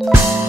you